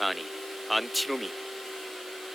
아니, 안티놈이.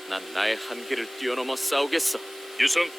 난 나의 한계를 뛰어넘어 싸우겠어. 유성,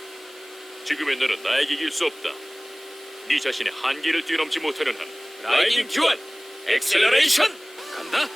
지금의 너는 나에게 이길 수 없다. 네 자신의 한계를 뛰어넘지 못하는 한 라이딩 듀얼 엑셀러레이션 간다.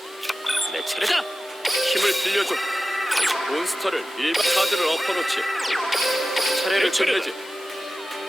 내 차례다. 힘을 빌려줘. 몬스터를 일반 카드를 엎어놓지. 차례를 내 차례다. 끝내지.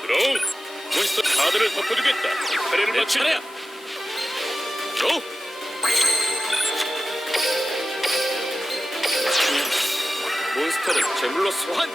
드로우 몬스터 카드를 덮어두겠다. 차례를 내 마친다. 차례야. 고. 몬스터를 제물로 소환.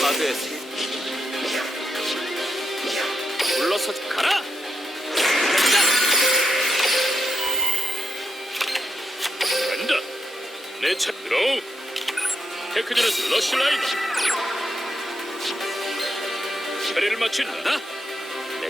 카드의 생 물러서 가라. 간다. 내 차. 드로우 테크제너스 러쉬 라이너. 차례를 마친다.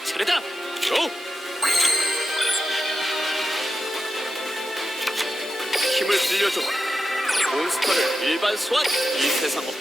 차례다. 고. 힘을 빌려줘. 몬스터를 일반 소환. 이 세상 없.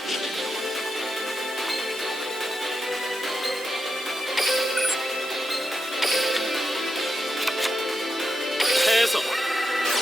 해서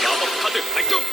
마법 카드 발동.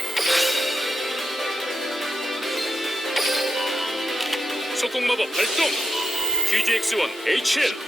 속공 마법 발동. TGX1 HL.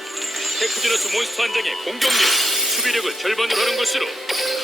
테크제너스 몬스터 한 장의 공격력, 수비력을 절반으로 하는 것으로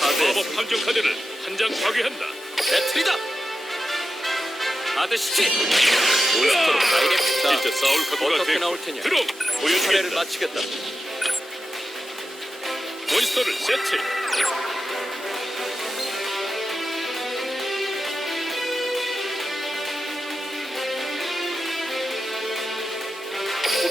마법 함정 카드를 한 장 파괴한다. 배틀이다. 아드시치. 몬스터로 다이렉트다. 진짜 싸울 각오가 어떻게. 나올 테냐? 드럼 차례를 보여주겠다. 마치겠다. 몬스터를 세트.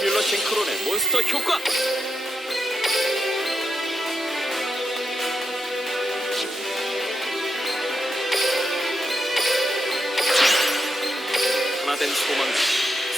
포뮬러 싱크론의 몬스터 효과. 하나된 소망,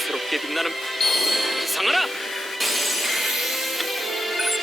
새롭게 빛나는 상하라.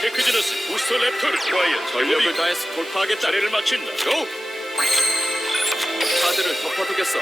테크제너스 부스터 랩터를 과연 전력을 다해서 돌파하겠다. 차례를 마친다. 고! 카드를 덮어두겠어.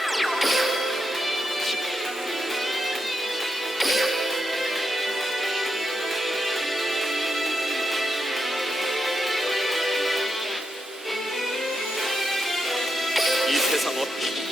이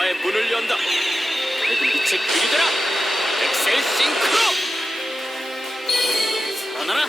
진화의 문을 연다. 밝은 빛의 길이 되라. 엑셀 싱크로. 살아나라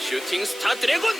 슈팅 스타 드래곤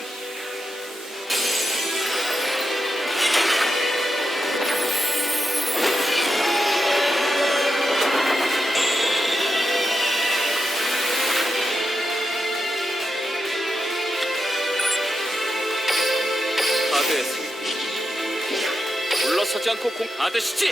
않고 공 아드시지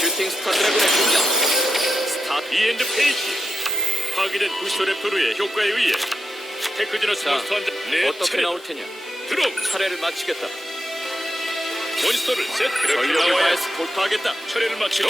슈팅 스타 드래곤의 공격 스타트 이엔드 페이지. 파괴된 부스터 랩터르의 효과에 의해 테크제너스 자, 몬스터 한 장. 내 어떻게 차례. 나올 테냐 드럼 차례를 마치겠다 몬스터를. 이렇게 전력을 나와야 돌파하겠다 차례를 마치고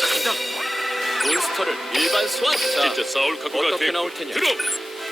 간다 몬스터를 일반 소환 자 진짜 싸울 각오가 어떻게 됐고. 나올 테냐? 드럼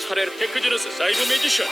차례를 테크제너스 사이버 매지션.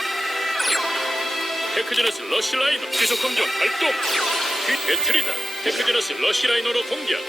테크제너스 러시 라이너 지속 함정 발동. 그 배틀이다. 테크제너스 러시 라이너로 공격.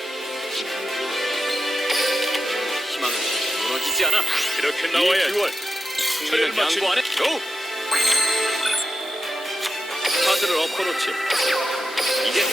희망은 무너지지 않아 이렇게 이 나와야 듀얼 차례를 승리는 마치고. 양보 안해 고 카드를 엎어놓지 이게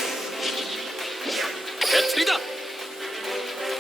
배틀이다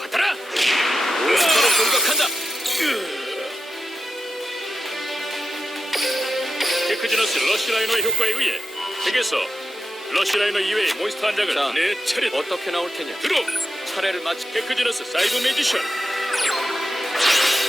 받아라 몬스터로 공격한다 테크제너스 러시 라이너의 효과에 의해 덱에서 러시 라이너 이외의 몬스터 한 장을 자. 내 차례 어떻게 나올 테냐? 드럼 차례를 마치 테크제너스 사이버 매지션!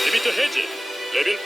리미터 해제 레벨 5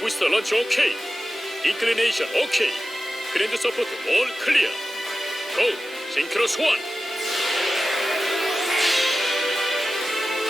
부스터 런치 오케이 인클리네이션 오케이 그랜드 서포트 올 클리어 고 싱크로 소환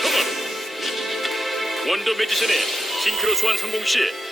컴온! 원더 매지션의 싱크로 소환 성공 시에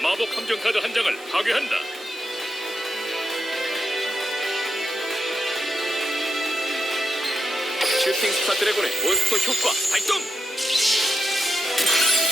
마법 함정 카드 한 장을 파괴한다 슈팅 스타 드래곤의 몬스터 효과 발동!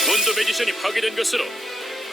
원더 매지션이 파괴된 것으로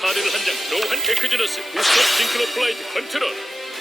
카드를 한장 로우한 테크지너스 부스터 싱크로 플라이트 컨트롤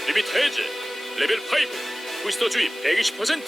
리미트 해제 레벨 5 부스터 주입 120%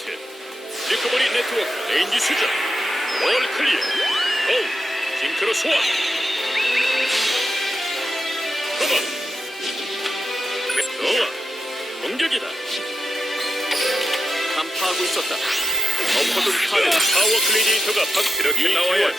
리커버리 네트워크 레인지 수정 올 클리어 고 싱크로 소환 좋아 공격이다 간파하고 있었다. 엎어둔 칼을 파워 글래디에이터가 박 이렇게 이 나와야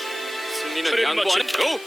승리는 마친- 고!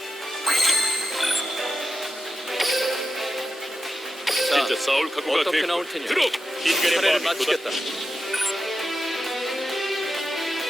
자, 진짜 싸울 각오가 어떻게 됐고 나올 테냐? 드롭 인간의 마음이 돋아 마치겠다.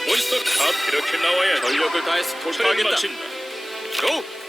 몬스터 탑 이렇게 나와야 전력을 다해서 돌파하겠다. 마친다 고!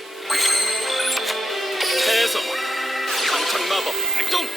마법 발동!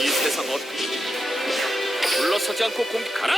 이 세상 어떻게 물러서지 않고 공격하라!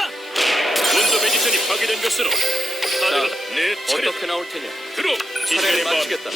원더 매지션이 파괴된 것으로 자, 내 차례 어떻게 나올 테냐? 드롭 차례를 마치겠다.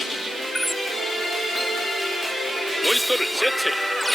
몬스터를 세트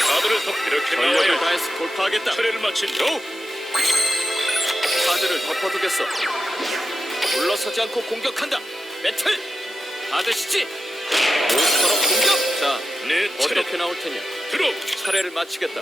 카드를 덮 이렇게 전력을 나와야 다해서 돌파하겠다. 차례를 마친다 고! 카드를 덮어두겠어. 물러서지 않고 공격한다. 배틀! 받으시지! 몬스터로 공격! 자, 내 차례 어떻게 나올 테냐? 드롭 차례를 마치겠다.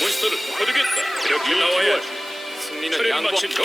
몬스터를 덮어두겠다 이렇게 이 나와야 승리는 차례를 양보. 마친다!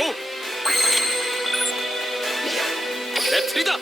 배틀이다.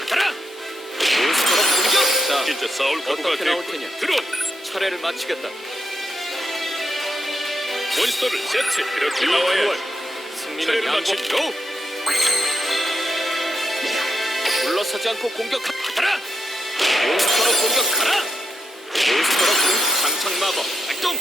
받아라. 몬스터로 공격. 자, 진짜 싸울 각오가 어떻게 나올 테냐? 드롭 차례를 마치겠다. 몬스터를 세트 이렇게 이 나와야 기원 승리는 차례를 양보. 마친다 고! 물러서지 않고 공격. 받아라. 몬스터로 공격하라. 몬스터로 공격. 장착 마법 발동.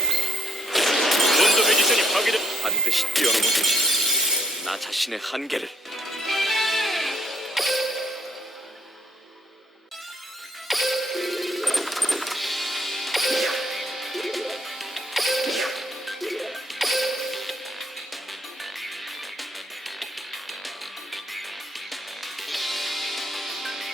원더 매지션이 파괴된 반드시 뛰어넘어 주시. 나 자신의 한계를.